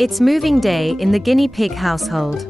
It's moving day in the guinea pig household.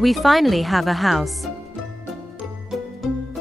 We finally have a house.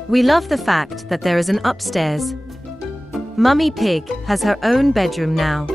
We love the fact that there is an upstairs. Mummy Pig has her own bedroom now.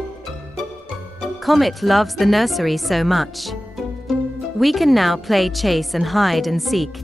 Comet loves the nursery so much. We can now play chase and hide and seek.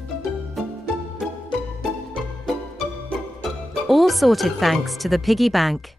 All sorted thanks to the piggy bank.